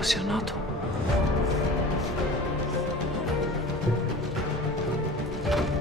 emozionato.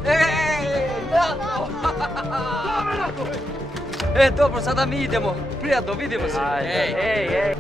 Ehi, nato! E dobro, sada mi idemo. Prijatno, vidimo se. Ej, ej, ej.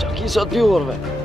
Qa ki sot pjurve?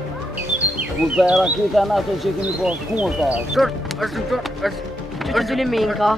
U dhe raketa në ato që kemi po, ku më ta? Tërë, është në tërë, është... Që të gjëli minka.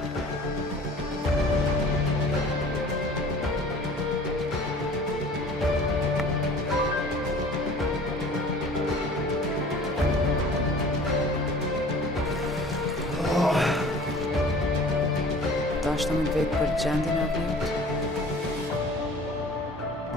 dashtë me vej për gjendin e vjetë.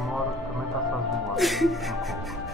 Marë të me të sazuar.